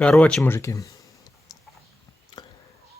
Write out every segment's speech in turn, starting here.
Коротше, мужики.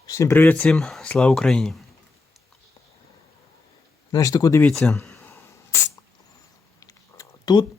Всім привіт всім, слава Україні. Значить, таку дивіться. Тут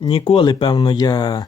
ніколи, певно, я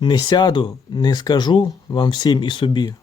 не сяду, не скажу вам всім і собі,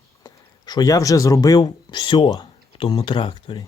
що я вже зробив все в тому тракторі.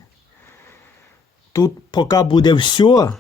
Тут, поки буде все,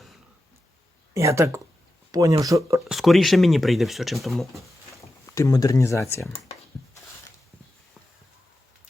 я так поняв, що скоріше мені прийде все, чим тому тим модернізаціям.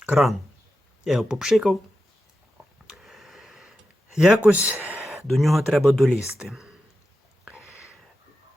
Кран. Я його попшикав. Якось до нього треба долізти.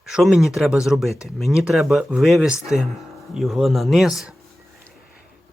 Що мені треба зробити? Мені треба вивести його на низ,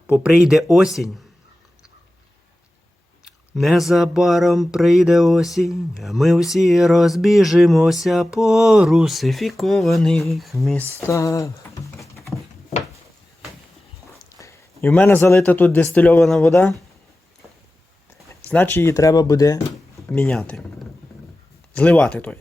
бо прийде осінь. Незабаром прийде осінь, а ми всі розбіжимося по русифікованих містах. І в мене залита тут дистильована вода. Значить, її треба буде міняти. Зливати, тобто.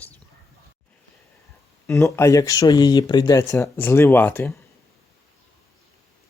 Ну, а якщо її прийдеться зливати,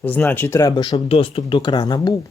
значить треба, щоб доступ до крана був.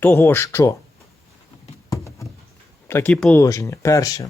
Того що? Такі положення. Перше.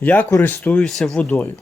Я користуюся водою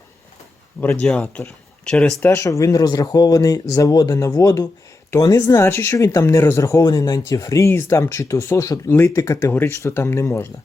в радіатор. Через те, що він розрахований з заводу на воду, то не значить, що він там не розрахований на антифріз там, чи тосол, що лити категорично там не можна.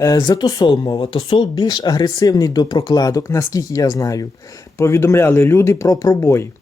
Е, за тосол мова. Тосол більш агресивний до прокладок, наскільки я знаю. Повідомляли люди про пробої.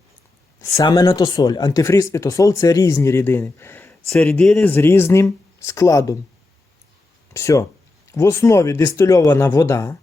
Саме на тосоль. Антифріз і тосол це різні рідини. Це рідини з різним складом. Все. В основі дистильована вода,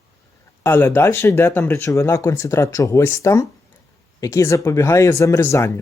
але далі йде там речовина, концентрат чогось там, який запобігає замерзанню.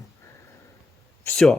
Все.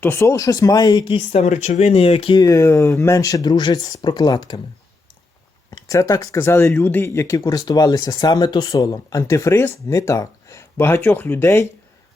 Тосол щось має якісь там речовини, які е, менше дружать з прокладками. Це так сказали люди, які користувалися саме тосолом. Антифриз не так. Багатьох людей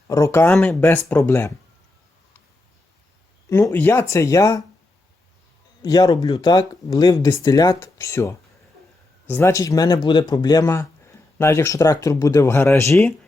роками без проблем. Ну, я це я. Я роблю так, влив дистилят, все. Значить, в мене буде проблема, навіть якщо трактор буде в гаражі,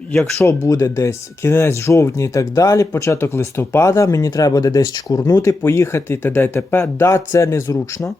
якщо буде десь кінець жовтня і так далі, початок листопада, мені треба буде десь чкурнути, поїхати і т.д. і т.п. Да, це незручно.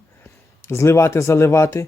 Зливати, заливати.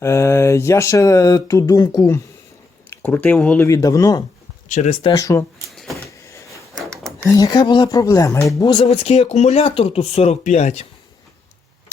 Е, я ще ту думку крутив в голові давно, через те, що. Яка була проблема? Як був заводський акумулятор тут 45,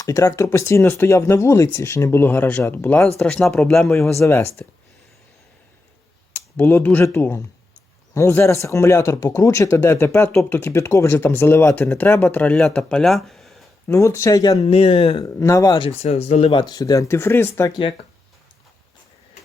і трактор постійно стояв на вулиці, ще не було гаража, була страшна проблема його завести. Було дуже туго. Ну, зараз акумулятор покручити, ДТП, тобто кипятково вже там заливати не треба, траля та поля. Ну от ще я не наважився заливати сюди антифриз, так як.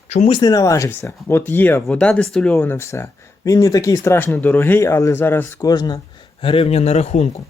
Чомусь не наважився. От є вода дистильована, все. Він не такий страшно дорогий, але зараз кожна гривня на рахунку.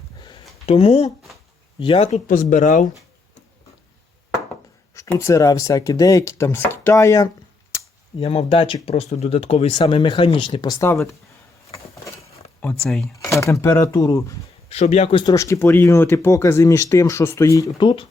Тому я тут позбирав штуцера всякі, деякі там з Китая. Я мав датчик просто додатковий, саме механічний поставити. Оцей. На температуру. Щоб якось трошки порівнювати покази між тим, що стоїть отут.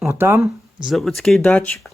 Отам заводський датчик.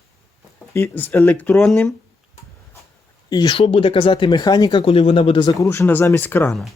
І з електронним. І що буде казати механіка, коли вона буде закручена замість крана.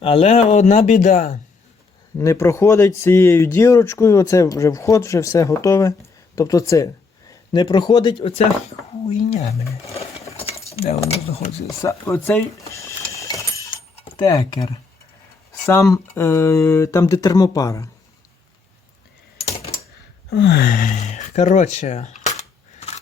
Але одна біда. Не проходить цією дірочкою, оце вже вход, вже все готове. Тобто це не проходить оця хуйня мене. Де воно знаходиться? Оцей штекер. Сам е, там, де термопара. Коротше,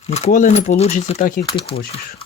ніколи не вийде так, як ти хочеш.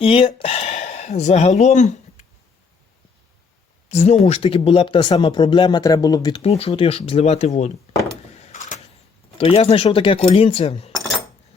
І загалом, знову ж таки, була б та сама проблема, треба було б відкручувати його, щоб зливати воду. То я знайшов таке колінце.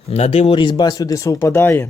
На диво різьба сюди совпадає.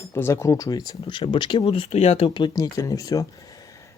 Тобто закручується. Тут бочки будуть стояти уплотнітельні, все.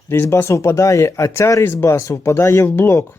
Різьба совпадає, а ця різьба совпадає в блок.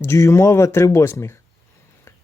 Дюймова 3 восьмих.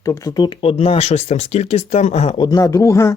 Тобто тут одна щось там, скільки там, ага, одна друга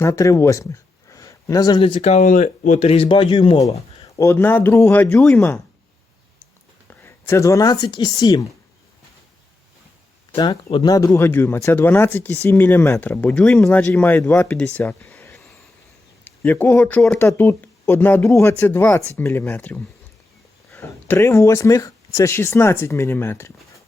на 3 восьмих. Мене завжди цікавили от різьба дюймова. Одна друга дюйма це 12,7. Так, одна друга дюйма. Це 12,7 мм, бо дюйм, значить, має 2,50. Якого чорта тут одна друга це 20 мм. 3 восьмих це 16 мм.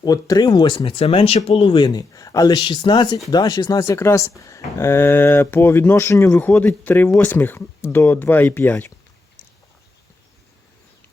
От 3 восьмих це менше половини. Але 16, да, 16 якраз е, по відношенню виходить 3 восьмих до 2,5.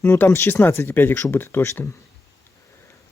Ну там 16,5, якщо бути точним.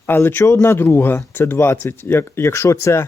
Але що одна друга, це 20. Як, якщо це,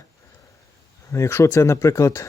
якщо це, наприклад,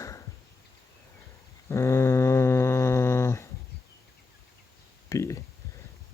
е,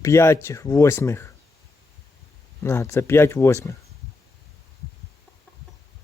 5 восьмих. А, це 5 восьмих.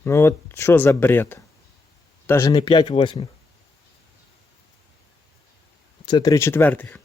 Ну от що за бред? Даже не 5 восьмих. Це 3 четвертих.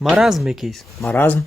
Маразм якийсь. Маразм.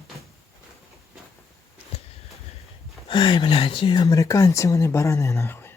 Ай, блядь, ці американці вони барани нахуй.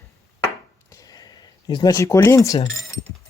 І значить колінце.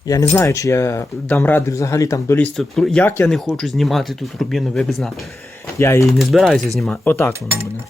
Я не знаю, чи я дам ради взагалі там долізти. Як я не хочу знімати тут рубіну, ви б знали. Я її не збираюся знімати. Отак воно буде.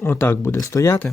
Отак буде стояти.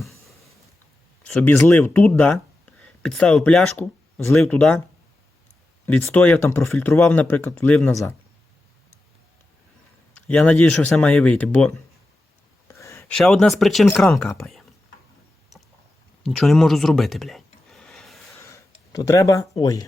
Собі злив тут, да. Підставив пляшку, злив туди. Відстояв там, профільтрував, наприклад, влив назад. Я надію, що все має вийти, бо ще одна з причин кран капає. Нічого не можу зробити, блядь. То треба. Ой.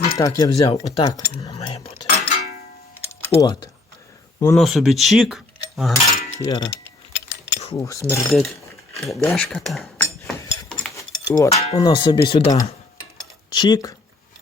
І так я взяв. Отак воно має бути. От. Воно собі чік. Ага, хера. Фу, смердить. Ведешка та. От, воно собі сюди. Чік.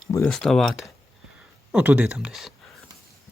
Буде ставати. Ну, туди там десь.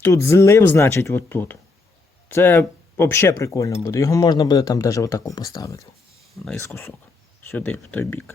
Тут злив, значить, от тут. Це взагалі прикольно буде. Його можна буде там навіть отаку поставити. На іскусок. Сюди, в той бік.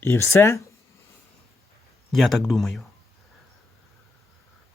І все. Я так думаю.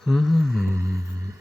М.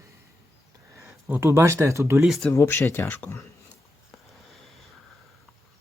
Отут, бачите, тут долізти взагалі тяжко.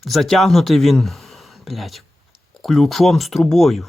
Затягнутий він, блядь, ключом з трубою.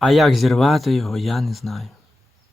А як зірвати його, я не знаю.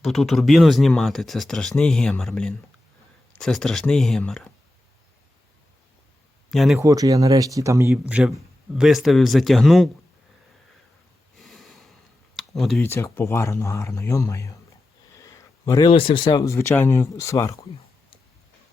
Бо тут турбіну знімати це страшний гемор, блін. Це страшний гемор. Я не хочу, я нарешті там її вже виставив, затягнув. О, дивіться, як поварено гарно, йомаю. Варилося все звичайною сваркою.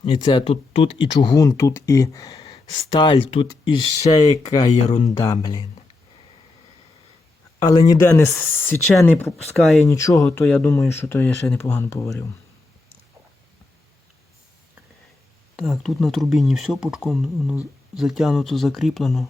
І це тут, тут і чугун, тут і сталь, тут і ще яка єрунда, блін. Але ніде не січе, не пропускає нічого, то я думаю, що то я ще непогано поварив. Так, тут на турбіні все пучком, воно затягнуто, закріплено.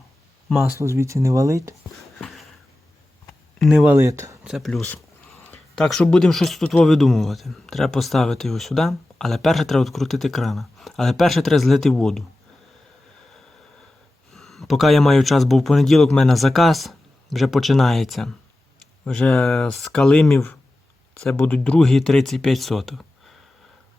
Масло звідси не валить. Не валить, це плюс. Так що будемо щось тут видумувати. Треба поставити його сюди, але перше треба відкрутити крана. Але перше треба злити воду. Поки я маю час, бо в понеділок в мене заказ вже починається. Вже з калимів це будуть другі 35 соток.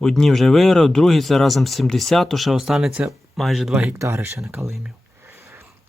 Одні вже виграв, другі це разом 70, то ще останеться майже 2 гектари ще на калимів.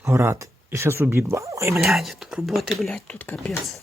Горати. І ще собі два. Ой, блядь, тут роботи, блядь, тут капець.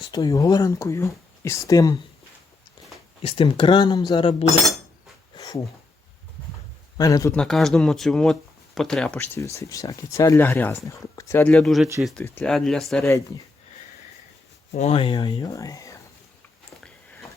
З тою горанкою і з тим. І з тим краном зараз буде. Фу. У мене тут на кожному цьому по тряпочці висить всякі. Ця для грязних рук, ця для дуже чистих, ця для середніх. Ой-ой-ой.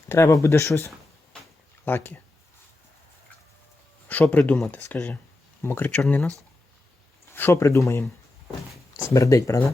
Треба буде щось. Лакі. Що придумати, скажи? Мокрий чорний нос? Що придумаємо? Смердить, правда?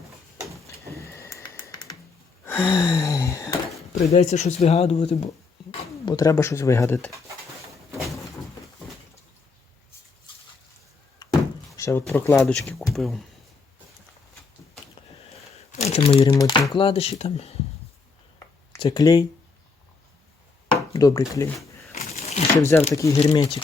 Прийдеться щось вигадувати, бо, бо треба щось вигадати. Ще от прокладочки купив. Це мої ремонтні вкладиші там. Це клей. Добрий клей. І ще взяв такий герметик.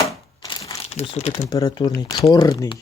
Високотемпературний, чорний.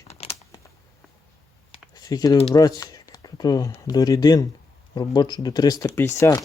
Скільки до вібрацій? Тут до рідин. Робочу до 350.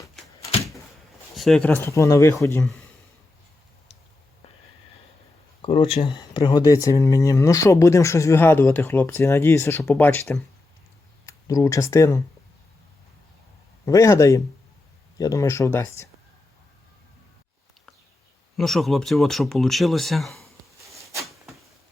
Все якраз тут на виході. Коротше, пригодиться він мені. Ну що, будемо щось вигадувати, хлопці. Надіюся, що побачите другу частину. Вигадаємо. Я думаю, що вдасться. Ну що, хлопці, от що вийшло.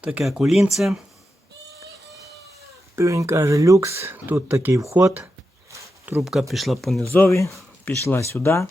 Таке колінце. Він каже, люкс, тут такий вход. Трубка пішла по низові, пішла сюди.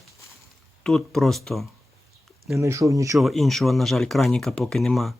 Тут просто не знайшов нічого іншого, на жаль, краніка поки нема.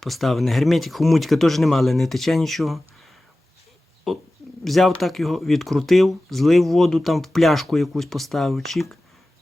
Поставлений герметик. Хомутика теж нема, але не тече нічого. От, взяв так його, відкрутив, злив воду, там в пляшку якусь поставив, чик.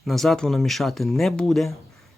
Назад воно мішати не буде.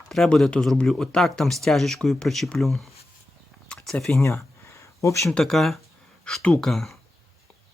Треба буде, то зроблю отак, там стяжечкою причеплю. Це фігня. В общем, така штука.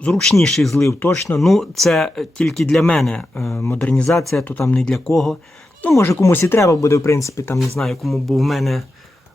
Зручніший злив точно. Ну, це тільки для мене е, модернізація, то там не для кого. Ну, може, комусь і треба буде, в принципі, там не знаю, кому, бо в мене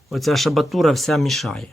оця шабатура вся мішає.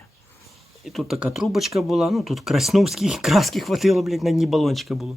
І тут така трубочка була, ну тут красновські краски хватило, блядь, на дні балончика було.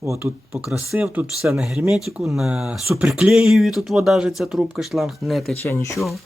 О, тут покрасив, тут все на герметику, на суперклеєві тут вода ця трубка шланг, не тече нічого.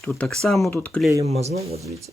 Тут так само, тут клеєм мазнув, от дивіться.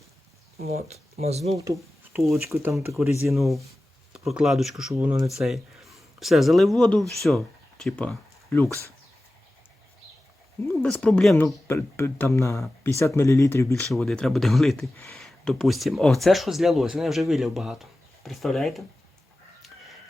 От, мазнув ту втулочку, там таку резинову прокладочку, щоб воно не цей. Все, залив воду, все, типа, люкс. Ну, без проблем, ну, там на 50 мл більше води треба буде влити. Допустимо. О, це що злялось, я вже виляв багато. Представляєте?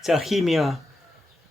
Ця хімія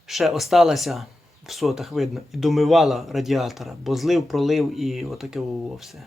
ще осталася в сотах, видно, і домивала радіатора, бо злив, пролив і отаке все.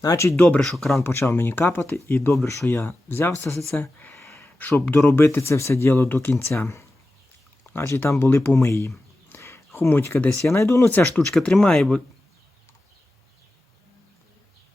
Значить, добре, що кран почав мені капати, і добре, що я взявся за це, щоб доробити це все діло до кінця. Значить, там були помиї. Хомутька десь я знайду. Ну, ця штучка тримає, бо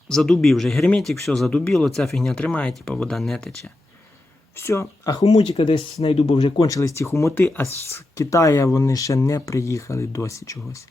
задубів вже герметик, все задубіло, ця фігня тримає, типу вода не тече. Все. А хомутика десь знайду, бо вже кончились ці хомути, а з Китаю вони ще не приїхали досі чогось.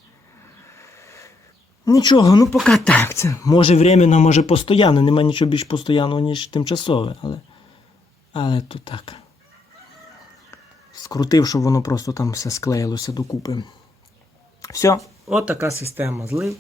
Нічого, ну поки так. Це може временно, може постійно. Нема нічого більш постоянного, ніж тимчасове, але. Але то так. Скрутив, щоб воно просто там все склеїлося докупи. Все, от така система злив.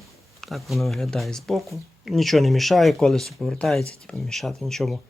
Так воно виглядає збоку. Нічого не мішає, колесо повертається, типу мішати нічому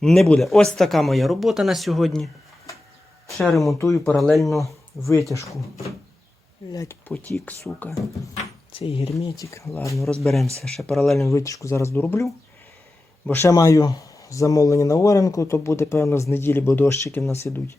не буде. Ось така моя робота на сьогодні. Ще ремонтую паралельно витяжку. Блять, потік, сука. Цей герметик. Ладно, розберемося. Ще паралельно витяжку зараз дороблю. Бо ще маю замовлення на оренку, то буде, певно, з неділі, бо дощики в нас ідуть.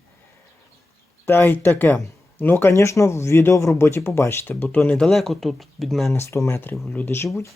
Та й таке. Ну, звісно, відео в роботі побачите, бо то недалеко тут від мене 100 метрів люди живуть.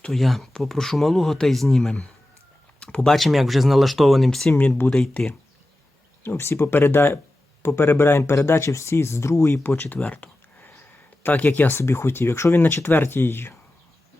То я попрошу малого та й знімемо. Побачимо, як вже з налаштованим всім він буде йти. Ну, всі попереда... поперебираємо передачі всі з другої по четверту. Так як я собі хотів. Якщо він на четвертій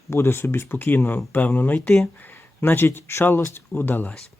буде собі спокійно, впевнено йти, значить шалость удалась.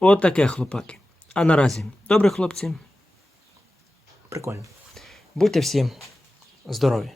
Отаке, хлопаки. А наразі, добре, хлопці. Прикольно. Будьте всі здорові!